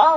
អូ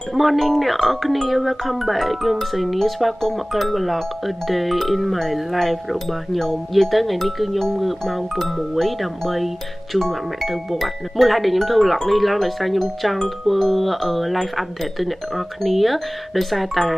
Morning អ្នកអរគ្នា welcome back ខ្ញុំសេនីស្វាគមន៍មកកាន់ vlog a day in my life របស់ខ្ញុំនិយាយទៅថ្ងៃនេះគឺខ្ញុំងើបម៉ោង6ដើម្បីជូនម៉ាក់ម៉ាក់ទៅវត្តមូលហេតុដែលខ្ញុំធ្វើ vlog នេះឡើងដោយសារខ្ញុំចង់ធ្វើ live update ទៅអ្នកនរគ្នាដោយសារតែ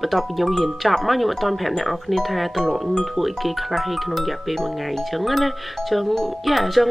បន្ទាប់ពីខ្ញុំរៀនចប់មកខ្ញុំអត់ទាន់ប្រាប់អ្នកនរគ្នាថាតឡងខ្ញុំធ្វើអីគេខ្លះហើយក្នុងរយៈពេលមួយថ្ងៃអញ្ចឹងណាអញ្ចឹងយ៉ាអញ្ចឹង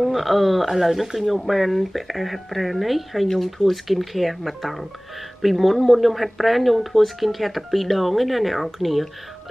ឥឡូវនេះគឺខ្ញុំបានពាក់អាវហាត់ប្រាណហើយហើយខ្ញុំធ្វើ skin care មួយតង់ពីមុនមុនខ្ញុំហាត់ប្រាណខ្ញុំធ្វើ skin care តែ2ដងឯណាអ្នកនរគ្នា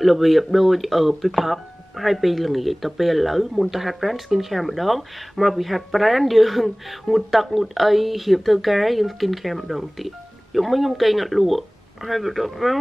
របៀបដូចពីផឹកហើយពេលល្ងាចទៅពេលឥឡូវមុនទៅហាត់ប្រាណ skin care ម្ដងមកពីហាត់ប្រាណយើងងូតទឹកងូតអីរៀបធ្វើការយើង skin care ម្ដងទៀតយប់មិញខ្ញុំគេងអត់លក់ហើយបន្ទាប់មក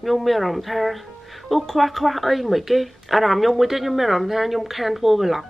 ខ្ញុំមានអារម្មណ៍ថាអូខ្វះខ្វះអីមិនគេអារម្មណ៍ខ្ញុំមួយទៀតខ្ញុំមានអារម្មណ៍ថាខ្ញុំខានធ្វើ vlog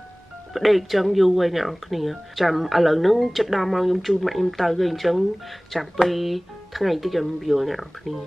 ផ្ដេកចឹងយូរហើយអ្នកនរគ្នាចាំឥឡូវហ្នឹងចិត្តដល់មកខ្ញុំជូនម៉ាក់ខ្ញុំទៅហើយអញ្ចឹងចាំពេល ថ្ងៃតិចខ្ញុំយល់អ្នកនរគ្នា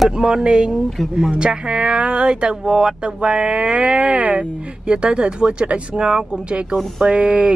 Good morning ចាហាអើយទៅវត្តទៅវ៉ានិយាយទៅត្រូវធ្វើចិត្តឲ្យស្ងប់កុំជេរកូនពេក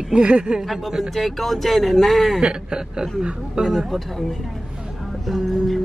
ហើយបើមិនជេរកូនជេរអ្នកណាមានពុទ្ធហ្នឹង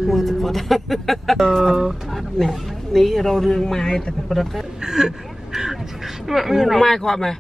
មួយទៅពុទ្ធនេះនេះរោរឿងម៉ែតែព្រឹកម៉ែគាត់ម៉ែ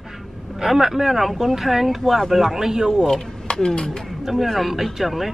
អើម៉ាក់មានអារម្មណ៍កូនខានធ្វើអាប្លង់នេះយូរហ៎មានអារម្មណ៍អីចឹងទេ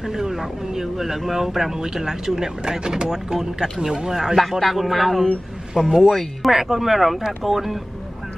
ខ្ញុំធ្វើឡងវិញយូរឥឡូវម៉ោង6កន្លះជូនអ្នកម្ដាយទៅវត្តកូនកាត់ញូឲ្យបនកូនម៉ោង6ម៉ាក់កូនមានអារម្មណ៍ថាកូន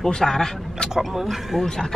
ពូសារហ៎ខកមើលពូសារ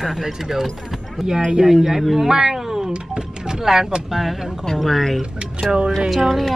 សារលេចដូយាយយាយយាយម៉ាំង ឡានប៉ប៉ាខាងក្រោមម៉ៃចូលលេចូលលេ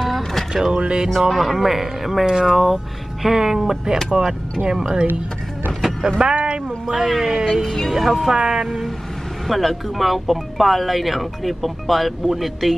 ចូលលេនាំម៉ាក់មកហាងមិត្តភ័ក្តិគាត់ញ៉ាំអីបាយបាយម៉មៃ have fun ឥឡូវគឺម៉ោង7ហើយអ្នកគ្នា7 4នាទី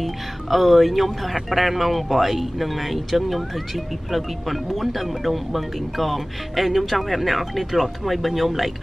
អើយខ្ញុំត្រូវហាត់ប្រាណម៉ោង8ហ្នឹងហើយអញ្ចឹងខ្ញុំត្រូវជិះពីផ្លូវ2004ទៅម្ដុំបឹងកេងកងអេខ្ញុំចង់ប្រាប់អ្នកគ្នាត្រឡប់ថ្មីបើខ្ញុំ like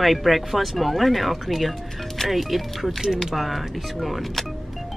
my breakfast ហ្មងណាអ្នកគ្នា I eat protein bar this one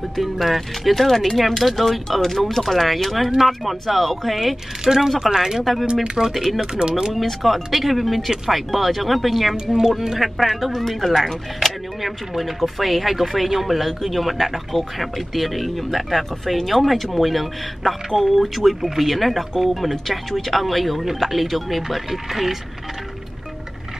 ប្រទីនបាទយើងទៅអានេះញ៉ាំទៅដូចនំសូកូឡាយើងណា not monster អូខេដូចនំសូកូឡាយើងតែវាមាន protein នៅក្នុងនឹងវាមានស្ករបន្តិចហើយវាមានជាតិ fiber អញ្ចឹងពេលញ៉ាំមុនហាត់ប្រាណទៅវាមានកម្លាំងតែខ្ញុំញ៉ាំជាមួយនឹងកាហ្វេហើយកាហ្វេខ្ញុំឥឡូវគឺខ្ញុំអត់ដាក់ដោះគោខាប់អីទៀតទេខ្ញុំដាក់តែកាហ្វេខ្ញុំហើយជាមួយនឹងដោះគោជួយពវៀនណាដោះគោមនុស្សចាស់ជួយឆ្អឹងអីខ្ញុំដាក់លេយកគ្នា but it tastes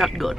not good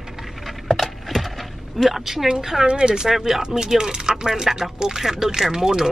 វាអត់ឆ្ងាញ់ខ្លាំងទេដោយសារវាអត់មានយើងអត់បានដាក់ដល់គោខាប់ដូចតែមុនហ៎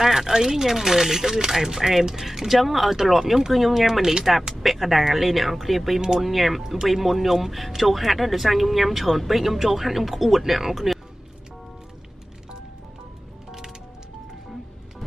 តែអត់អីញ៉ាំមួយនេះទៅវាផ្អែមផ្អែមអញ្ចឹងត្រឡប់ខ្ញុំគឺខ្ញុំញ៉ាំអានេះតែពាក់កដាលេអ្នកអង្គគ្នាពេលមុនញ៉ាំពេលមុនខ្ញុំចូលហាត់ដោយសារខ្ញុំញ៉ាំច្រើនពេកខ្ញុំចូលហាត់ខ្ញុំក្អួតអ្នកអង្គគ្នា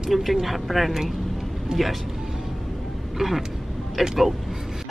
ខ្ញុំចេញហាត់ប្រាណនេះ yes let's go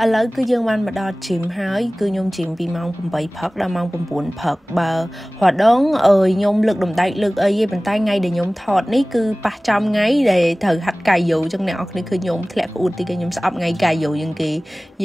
ឥឡូវគឺយើងបានមកដល់ gym ហើយគឺខ្ញុំ gym ពីម៉ោង8ព្រឹកដល់ម៉ោង9ព្រឹកបើរដងអើយខ្ញុំលើកដំដែកលើកអីទេប៉ុន្តែថ្ងៃដែលខ្ញុំថតនេះគឺប៉ះចំថ្ងៃដែលត្រូវហាត់កាយយោចឹងអ្នកនរគ្នាឃើញខ្ញុំធ្លាក់ក្អួតតិចខ្ញុំស្អប់ថ្ងៃកាយយោជាងគេ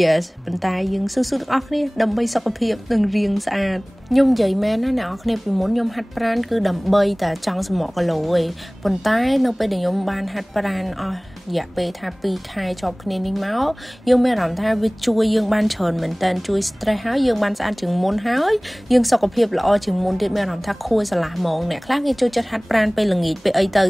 Yes ប៉ុន្តែយើងស៊ូស៊ូទាំងអស់គ្នាដើម្បីសុខភាពនិងរាងស្អាតខ្ញុំនិយាយមែនណាអ្នកនរគ្នាពីមុនខ្ញុំហាត់ប្រាណគឺដើម្បីតែចង់សម្រក់គីឡូឯងប៉ុន្តែនៅពេលដែលខ្ញុំបានហាត់ប្រាណអស់រយៈពេលថា2ខែជាប់គ្នានេះមកយើងមានអារម្មណ៍ថាវាជួយយើងបានច្រើនមែនតើជួយ stress ហើយយើងបានស្អាតជាងមុនហើយយើងសុខភាពល្អជាងមុនទៀតមានអារម្មណ៍ថាខួរស្រឡះហ្មងអ្នកខ្លះគេចូលចិត្តហាត់ប្រាណពេលល្ងាចពេលអីទៅ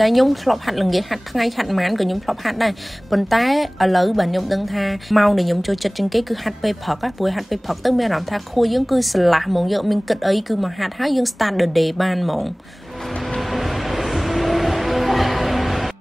តែខ្ញុំធ្លាប់ហាត់ល្ងាចហាត់ថ្ងៃហាត់ម៉ានក៏ខ្ញុំធ្លាប់ហាត់ដែរប៉ុន្តែឥឡូវបើខ្ញុំដឹងថាម៉ោងដែលខ្ញុំចូលចិត្តជាងគេគឺហាត់ពេលព្រឹកព្រោះហាត់ពេលព្រឹកទៅមានអារម្មណ៍ថាខួរយើងគឺស្រឡះហ្មងយើងមានគិតអីគឺមកហាត់ហើយយើង start the day បានហ្មង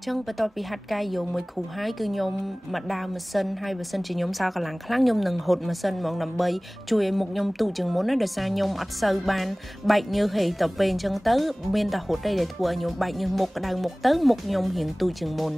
ចឹងបន្ទាប់ពីហាត់កាយយោមួយគ្រូហើយគឺខ្ញុំមកដើរម៉ាស៊ីនហើយបើសិនជាខ្ញុំសើកម្លាំងខ្លាំងខ្ញុំនឹងហត់ម៉ាស៊ីនហ្មងដើម្បីជួយឲ្យមុខខ្ញុំទូជាងមុនណាដោយសារខ្ញុំអត់សូវបានបែកញើសហេទៅពេលអញ្ចឹងទៅមានតែហត់ទេដែលធ្វើឲ្យខ្ញុំបែកញើសមុខក្តៅមុខទៅមុខខ្ញុំរៀងទូជាងមុន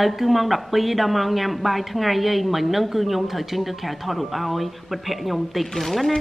ហើយគឺម៉ោង12ដល់ម៉ោងញ៉ាំបាយថ្ងៃហើយមិញហ្នឹងគឺខ្ញុំត្រូវចេញទៅក្រៅថតរូបឲ្យមិត្តភ័ក្ដិខ្ញុំតិចហ្នឹងណា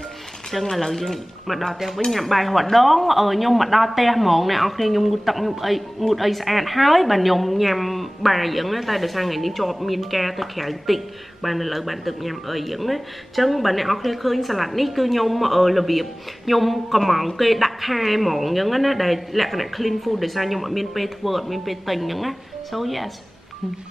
ចឹងឥឡូវយើងមកដល់ផ្ទះវិញញ៉ាំបាយរហដងខ្ញុំមកដល់ផ្ទះហ្មងអ្នកនរគ្នាខ្ញុំងូតទឹកខ្ញុំអីងូតអីស្អាតហើយបាទខ្ញុំញ៉ាំបាយអញ្ចឹងណាតែដោយសារថ្ងៃនេះជាប់មានការទៅក្រៅតិចបានឥឡូវបានទឹកញ៉ាំអីអញ្ចឹងណាអញ្ចឹងបើអ្នកនរគ្នាឃើញសាឡាត់នេះគឺខ្ញុំរបៀបខ្ញុំកំងគេដាក់ខែហ្មងអញ្ចឹងណាដែលលក្ខណៈ clean food ដោយសារខ្ញុំអត់មានពេលធ្វើអត់មានពេលទិញអញ្ចឹងណា so yes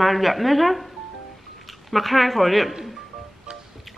មករយៈនេះណាមួយខែក្រោយនេះ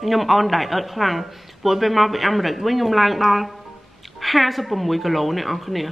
ខ្ញុំអនដៃអត់ខ្លាំងព្រោះពេលមកពីអាមេរិកវិញខ្ញុំឡើងដល់56គីឡូអ្នកអរគ្នា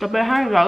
ទៅពេលហើយទៅ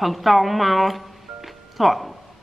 ផឹកតងមកស្រក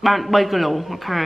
បាន3គីឡូមួយខែ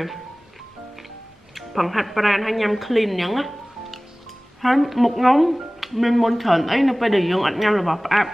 ផឹងហាត់ប្រានហើយញ៉ាំ clean អញ្ចឹងណាហើយមុខខ្ញុំ មានមុនច្រើនអីនៅពេលដែលយើងអត់ញ៉ាំរបស់ផ្អាប់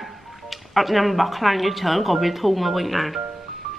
អត់ញ៉ាំរបស់ខ្លាញ់យូរច្រើនក៏វាធូរមកវិញដែរ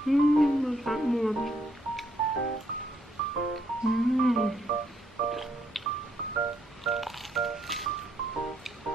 ហឹមមកសាប់មកហឹម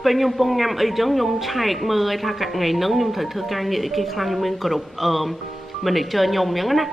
ពេលខ្ញុំពងញ៉ាំអីចឹងខ្ញុំឆែកមើលថាថ្ងៃហ្នឹងខ្ញុំត្រូវធ្វើការងារអីគេខ្លាំងខ្ញុំមានគ្រប់អឺ manager ខ្ញុំអញ្ចឹងណា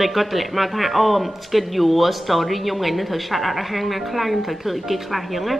ដែលគាត់តម្លាក់មកថាអូ schedule story ខ្ញុំថ្ងៃនេះត្រូវ shout out ឲ្យហាងណាខ្លះខ្ញុំត្រូវធ្វើអីគេខ្លះអញ្ចឹងណា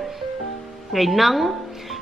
ថ្ងៃហ្នឹង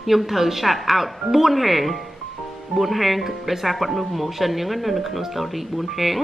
ខ្ញុំត្រូវ shout out 4ហាង4ហាងដោយសារគាត់មាន promotion អញ្ចឹងនៅនៅក្នុង story 4ហាង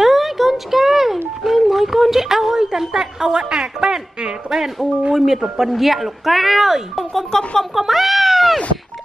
អើយកូនឆ្កែមានមួយកូនជិះអើយតាន់តែអូយអាក្បែនអាក្បែនអូយមានប្រពន្ធយៈលោកកាអើយកុំកុំកុំកុំកុំអើយ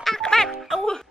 អាក្បែនអូយ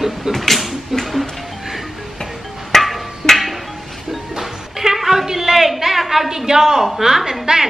ខាំឲ្យគេលេងតែអត់ឲ្យគេយកហ៎តែនតែន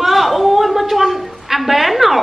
មើលអូយមកជន់អាបែនហ៎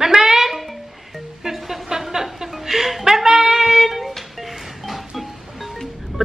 មែនមែន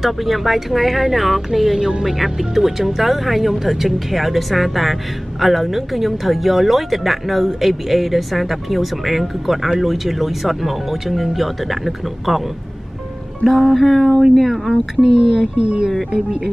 បន្ទាប់ពីញ៉ាំបាយថ្ងៃហើយអ្នកនរគ្នាខ្ញុំ make up តិចតួចចឹងទៅហើយខ្ញុំត្រូវចេញក្រៅដោយសារតាឥឡូវហ្នឹងគឺខ្ញុំត្រូវយកលុយទៅដាក់នៅ ABA ដោយសារតាភ្ញៀវសំអាងគឺគាត់ឲ្យលុយជាលុយសុទ្ធហ្មងអញ្ចឹងយើងយកទៅដាក់នៅក្នុងកង់ដល់ហើយអ្នកនរគ្នា here ABA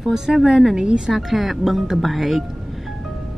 24/7អានេះសាខាបឹងតបែក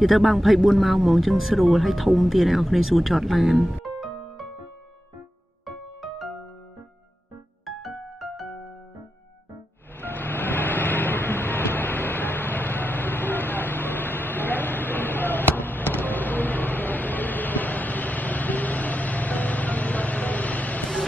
និយាយទៅបើ24ម៉ោងហ្មងចឹងស្រួលហើយធំទៀតអ្នកនរគ្នាស្រួលចតឡាន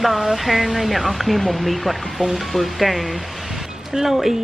ដល់ហាងហើយអ្នកនរគ្នាមមីគាត់កំពុងធ្វើការ Hello អ៊ី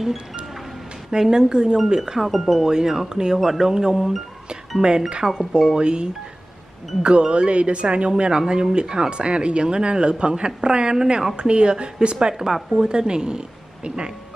ថ្ងៃហ្នឹងគឺខ្ញុំលាកខោកបយអ្នកនរគ្នារត់ដងខ្ញុំមិនខោកបយ girl លេដោយសារខ្ញុំមានអារម្មណ៍ថាខ្ញុំលាកខោអត់ស្អាតអីចឹងណាឥឡូវប្រឹងហាត់ប្រានណាអ្នកនរគ្នា respect ក្បាលពោះទៅនេះមិនដែរ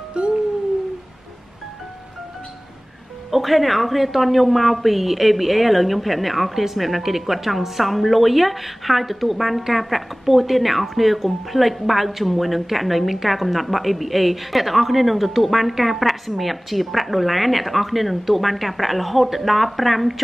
អូខេអ្នកនរគ្នាតន់ខ្ញុំមកពី ABA ឥឡូវខ្ញុំប្រាប់អ្នកនរគ្នាសម្រាប់អ្នកគេដែលគាត់ចង់សំលុយហើយទទួលបានការប្រាក់ខ្ពស់ទៀតអ្នកនរគ្នាកុំភ្លេចបើកជាមួយនឹងកណីមានការកំណត់របស់ ABA អ្នកទាំងអស់គ្នានឹងទទួលបានការប្រាក់សម្រាប់ជាប្រាក់ដុល្លារអ្នកទាំងអស់គ្នានឹងទទួលបានការប្រាក់រហូតដល់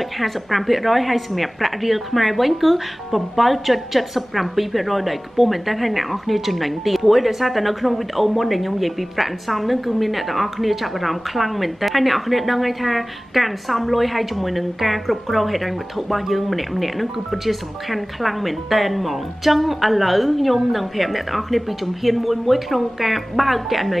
5.55%ហើយសម្រាប់ប្រាក់រៀលខ្មែរវិញគឺ7.77%ដែលខ្ពស់មែនតើហើយអ្នកទាំងអស់គ្នាចំណេញទៀតព្រោះដោយសារតែនៅក្នុងវីដេអូមុនដែលខ្ញុំនិយាយពីប្រាក់អន្សំនឹងគឺមានអ្នកទាំងអស់គ្នាចាប់អារម្មណ៍ខ្លាំងមែនតើហើយអ្នកទាំងអស់គ្នាដឹងហើយថាការអន្សំលុយហើយជាមួយនឹងការគ្រប់គ្រងហេតុរញ្ញវត្ថុរបស់យើងម្នាក់ម្នាក់ហ្នឹងគឺពិតជាសំខាន់ខ្លាំងមែនតែនហ្មងអញ្ចឹងឥឡូវខ្ញុំនឹងប្រាប់អ្នកទាំងអស់គ្នាពីជំហានមួយមួយក្នុងការបើកកណី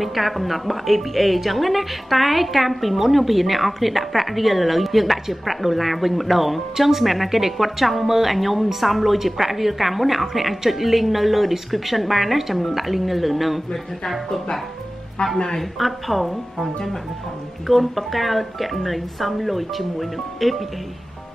មានការកំណត់របស់ ABA អញ្ចឹងណាតែកាលពីមុនខ្ញុំប្រៀនអ្នកទាំងអស់គ្នាដាក់ប្រាក់រៀលឥឡូវយើងដាក់ជាប្រាក់ដុល្លារវិញម្ដងអញ្ចឹងសម្រាប់អ្នកគេដែលគាត់ចង់មើលឲ្យខ្ញុំសំលុយជាប្រាក់រៀលកាលមុនអ្នកទាំងអស់គ្នាអាចចុច link នៅលើ description បានណាចាំខ្ញុំដាក់ link នៅលើហ្នឹងមិនថាការគប់ដាក់ អត់ណាយអត់ផងផងចឹងមកផងកូនបកើកណីសំលុយជាមួយនឹង ABA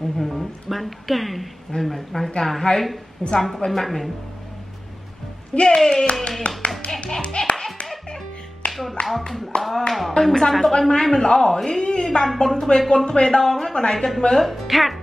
អឺហឺបានការហើយមិនបានការហើយសំទុកឲ្យម៉ាក់មែនយេកូនល្អកូនល្អខ្ញុំសំទុកឲ្យម៉ែមិនល្អអីបានបុនទ្វេគុណទ្វេដងហើយកូនឯងគិតមើលខាត់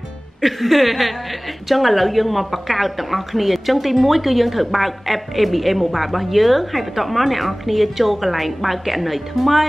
អញ្ចឹងឥឡូវយើងមកបង្កើតទាំងអស់គ្នាអញ្ចឹងទី1គឺយើងត្រូវបើក app ABA Mobile របស់យើងហើយបន្ទាប់មកអ្នកនរគ្នាចូលកន្លែងបើកគណនីថ្មី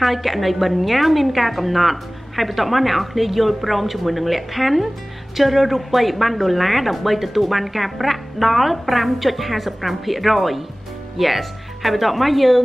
ហើយគណនីបញ្ញើមានការកំណត់ហើយបន្ទាប់មកអ្នកនរគ្នាយល់ព្រមជាមួយនឹងលក្ខខណ្ឌជ្រើសរើសរូបិយប័ណ្ណដុល្លារដើម្បីទទួលបានការប្រាក់ដល់5.55% yes ហើយបន្ទាប់មកយើង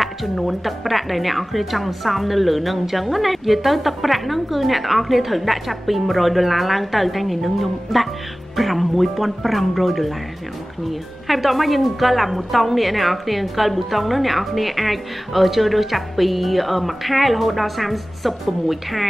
ដាក់ចំនួនទឹកប្រាក់ដែលអ្នកនរគ្នាចង់សំនៅលើនឹងអញ្ចឹងណានិយាយទៅទឹកប្រាក់ហ្នឹងគឺអ្នកទាំងអស់គ្នាត្រូវដាក់ចាប់ពី100ដុល្លារឡើងទៅតែថ្ងៃនេះខ្ញុំដាក់6500ដុល្លារអ្នកនរគ្នាហើយបន្ទាប់មកយើងអង្គលអាប៊ូតុងនេះអ្នកនរគ្នាអង្គលប៊ូតុងនោះអ្នកនរគ្នាអាចជ្រើសរើសចាប់ពីមួយខែរហូតដល់36ខែ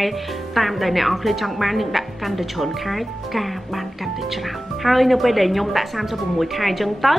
តាមដែលអ្នកនរគ្នាចង់បានយើងដាក់កាន់តែច្រើនខែការបានកា ន់តែច្រើនហើយនៅពេលដែលខ្ញុំដាក់36ខែអញ្ចឹងទៅ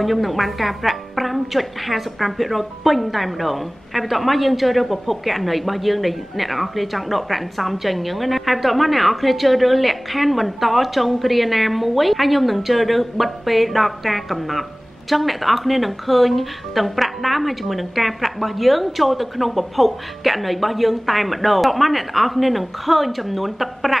ខ្ញុំនឹងបានការប្រាក់5.55%ពេញតែម្ដងហើយបន្ទាប់មកយើងជ្រើសរើសប្រភពគណនីរបស់យើងដែលអ្នកទាំងអស់គ្នាចង់ដកប្រាក់សំចេញអញ្ចឹងណាហើយបន្ទាប់មកអ្នកទាំងអស់គ្នាជ្រើសរើសលក្ខខណ្ឌបន្តចុងគ្រាណាមួយហើយខ្ញុំនឹងជ្រើសរើសបិទពេលដល់ការកំណត់ ចឹងអ្នកទាំងអស់គ្នានឹងឃើញទាំងប្រាក់ដើមហើយជាមួយនឹងការប្រាក់របស់យើងចូលទៅក្នុងប្រភពកណនីរបស់យើងតែម្ដងតោះមកអ្នកទាំងអស់គ្នានឹងឃើញចំនួនទឹកប្រា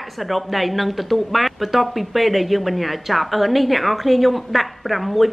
ក់សរុបដែលនឹងទទួលបានបន្ទាប់ពីពេលដែលយើងបញ្ញើចប់នេះអ្នកទាំងអស់គ្នាខ្ញុំដាក់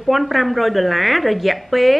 6500ដុល្លាររយៈពេល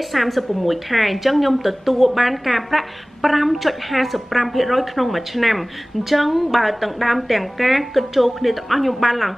36ខែអញ្ចឹងខ្ញុំទទួលបានការប្រាក់5.55%ក្នុងមួយឆ្នាំអញ្ចឹងបើទាំងដើមទាំងការគិតចូលគ្នាទាំងអស់ខ្ញុំបានឡើង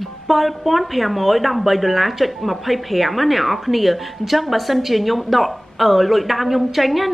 7500ដល់8ដុល្លារចុច25ណាអ្នកនរគ្នាអញ្ចឹងបើសិនជាខ្ញុំដកអឺលុយដើមខ្ញុំចេញណា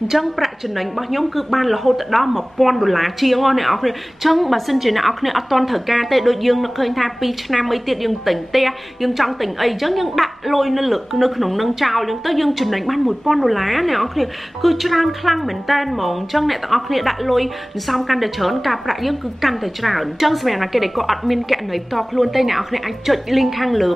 អញ្ចឹងប្រាក់ចំណេញរបស់ខ្ញុំគឺបានរហូតដល់1000ដុល្លារជាងអ្នកនរគ្នាអញ្ចឹងបើសិនជាអ្នកនរគ្នាអត់តន់ត្រូវការទេដូចយើងនឹកឃើញថា2ឆ្នាំអីទៀតយើងទិញផ្ទះយើងចង់ទិញអីអញ្ចឹងយើងដាក់លុយនៅលើនៅក្នុងនឹងចោលអញ្ចឹងទៅយើងចំណេញបាន1000ដុល្លារអ្នកនរគ្នាគឺច្រើនខ្លាំងមែនតើហ្មងអញ្ចឹងអ្នកទាំងអស់គ្នាដាក់លុយសន្សំកាន់តែច្រើនការប្រាក់យើងគឺកាន់តែច្រើនអញ្ចឹងសម្រាប់អ្នកគេដែលគាត់អត់មានគណនីផ្ទាល់ខ្លួនទេអ្នកនរគ្នាអាចចុច link ខាងលើ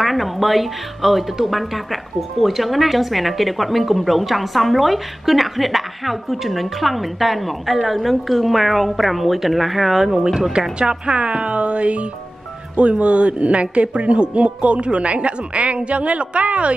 បានដើម្បីទទួលបានការប្រាក់ខ្ពស់ៗអញ្ចឹងណាអញ្ចឹងសម្រាប់អ្នកគេដែលគាត់មានគម្រោងចង់សំលុយគឺអ្នកគ្នាដាក់ហើយគឺចំណេញខ្លាំងមែនតើហ្មងឥឡូវហ្នឹងគឺម៉ោង6កន្លះហើយមកវិញធ្វើការចប់ហើយអ៊ុយមើលណាគេព្រិនរូបមុខកូនខ្លួនឯងដាក់សំអាងអញ្ចឹងឯងលោកអើយ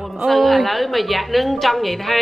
មិនសូវឥឡូវមួយរយៈហ្នឹងចង់និយាយថា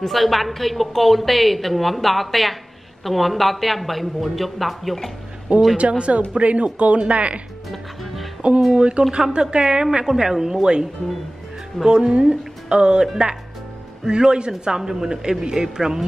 មិនសូវបានឃើញមុខកូនទេតែងំដល់ផ្ទះតែងំដល់ផ្ទះ8 9យប់10យប់អូអញ្ចឹងសើព្រិនរូបកូនដាក់អូយកូនខំធ្វើការម៉ាក់កូនប្រាប់រឿងមួយកូនអឺដាក់ លុយសន្សំជាមួយនឹង ABA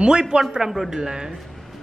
6500ដុល្លារ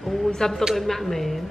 អូយសំទុកអីម៉ាក់មែន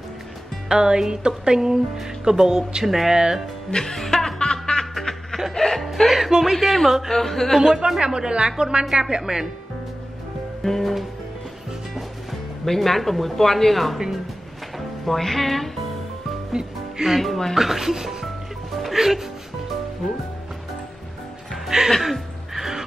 អើយទុកទិញកាបូប Chanel មកមិនទេមើល6500ដុល្លារគាត់បានការប្រាក់មែនមិញបាន6000យើងអត់150ហើយ1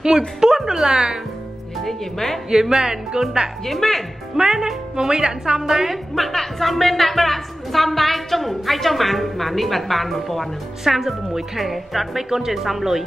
1000ដុល្លារ និយាយមែននិយាយមែនកូនដាក់និយាយមែនមែនណាមកមីដាក់សំដែរម៉ាក់ដាក់សំមែនដាក់ដាក់សំដែរចុងហើយចុងម៉ានម៉ាននេះបាត់បាន1000ហ្នឹង36ខែរត់បីកូនចេញសំលុយ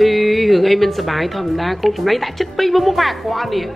អីរឿងអីមិនសុបាយធម្មតាកូនកម្លែងដាក់ចិត្តពេញមកមកបាក់គាត់នេះ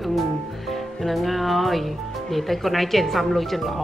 ហ្នឹងហើយនិយាយទៅកូនឯងចេញសំលុយចឹងល្អ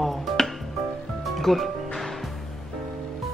good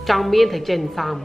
ចង់មានត្រូវចេញសំ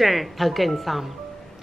ចាត្រូវគេសំ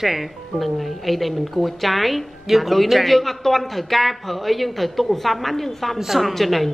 ចាហ្នឹងហើយអីដែលមិនគួរចាយយើងលុយនឹងយើងអត់ទាន់ត្រូវការប្រើអីយើងត្រូវទុកសំបានយើងសំទៅចំណេញ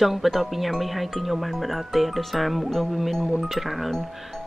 ចឹងបន្ទាប់ពីញ៉ាំអីហើយគឺខ្ញុំបានមកដល់ផ្ទះដោយសារមុខខ្ញុំវាមានមុនច្រើន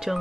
ចឹង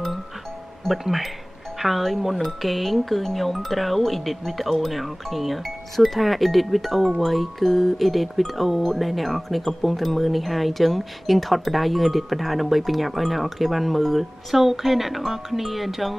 បិទម៉ាស់ ហើយមុននឹងគេងគឺខ្ញុំត្រូវ edit video អ្នកនរគ្នាសួរថា edit video អ្វីគឺ edit video ដែលអ្នកនរគ្នាកំពុងតែមើលនេះហើយអញ្ចឹងយើងថតបដាយើង edit បដាដើម្បីបញ្ញាប់ឲ្យអ្នកនរគ្នាបានមើល So អូខេអ្នកនរគ្នាអញ្ចឹង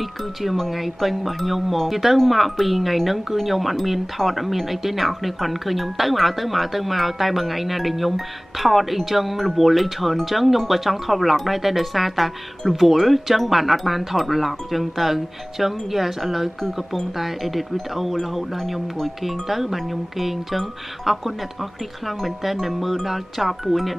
នេះគឺជាមួយថ្ងៃពេញរបស់ខ្ញុំហ្មងនិយាយទៅមកពីថ្ងៃហ្នឹងគឺខ្ញុំអត់មានថតអត់មានអីទេអ្នកនរគ្នាគ្រាន់ឃើញខ្ញុំទៅមកទៅមកទៅមកតែមួយថ្ងៃណាដែលខ្ញុំថតអីអញ្ចឹងរវល់អីច្រើនអញ្ចឹងខ្ញុំក៏ចង់ថត vlog ដែរតែដោយសារតែរវល់អញ្ចឹងបានអត់បានថត vlog អញ្ចឹងទៅអញ្ចឹង yes ឥឡូវគឺកំពុងតែ edit video រហូតដល់ខ្ញុំងួយគេងទៅបានខ្ញុំគេងអញ្ចឹងអរគុណអ្នកទាំងអស់គ្នាខ្លាំងមែនតើដែលមើលដល់ចប់ព្រោះអ្នក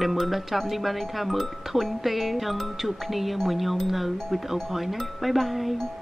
ដែលមើលដល់ចប់នេះបានន័យថាមើលធុញទេអញ្ចឹងជួបគ្នាមួយខ្ញុំនៅវីដេអូក្រោយណាបាយបាយ